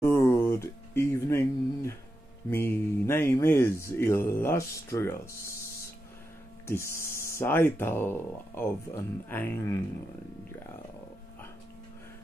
Good evening. Me name is Illustrious, disciple of an angel.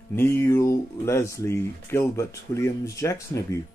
Neil Leslie Gilbert Williams Jackson of you.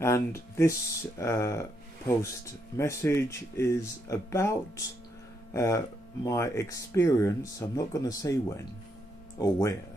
And this uh, post message is about uh, my experience. I'm not going to say when or where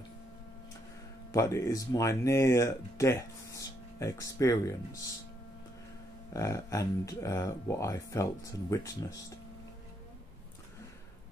but it is my near death experience uh, and uh, what I felt and witnessed.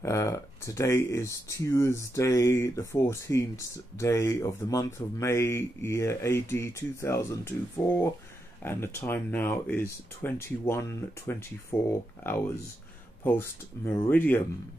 Uh, today is Tuesday, the 14th day of the month of May, year AD 2024, and the time now is 21:24 hours post meridian.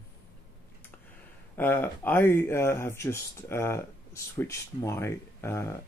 Uh, I uh, have just uh, switched my uh,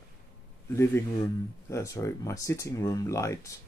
living room, uh, sorry, my sitting room light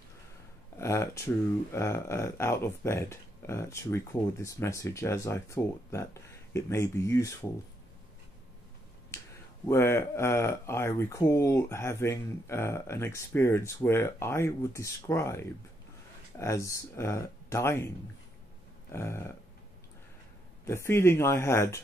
uh, to uh, uh, out of bed uh, to record this message, as I thought that it may be useful. Where I recall having an experience where I would describe as dying. the feeling I had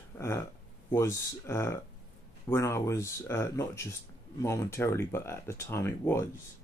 was when I was uh, not just momentarily, but at the time it was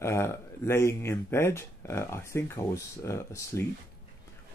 uh, laying in bed. Uh, I think I was uh, asleep,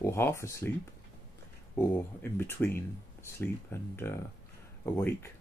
or half asleep, or in between sleep and uh, awake,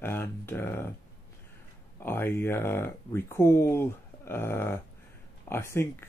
and uh, I recall. I think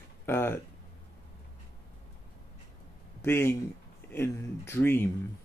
being in dream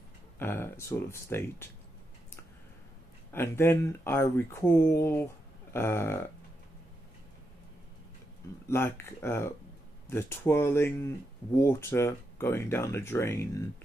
sort of state and then I recall uh, like uh, the twirling water going down the drain,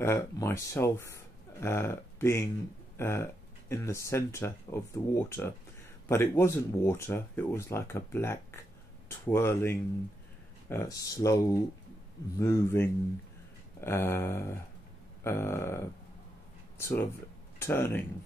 uh, myself uh, being uh, in the center of the water, but it wasn't water, it was like a black twirling, uh, slow moving, sort of turning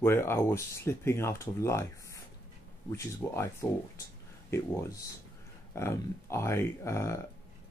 where I was slipping out of life, which is what I thought it was. Um, I uh,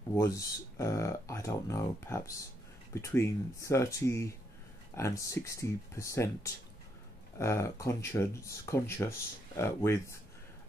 was, uh, I don't know, perhaps between 30 and 60 percent uh, conscious, conscious uh, with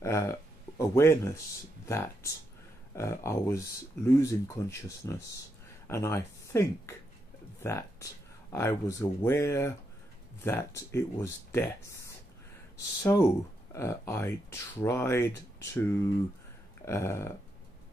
uh, awareness that uh, I was losing consciousness, and I think that I was aware that it was death. So uh, I tried to uh,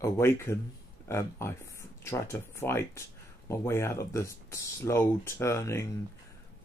awaken. Um, I tried to fight my way out of the slow turning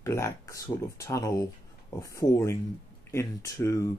black sort of tunnel of falling into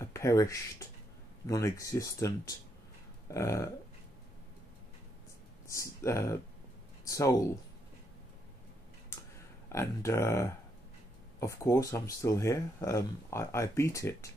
a perished, non existent uh, uh, soul. And uh, of course, I'm still here. Um, I, I beat it.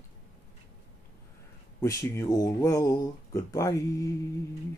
Wishing you all well. Goodbye.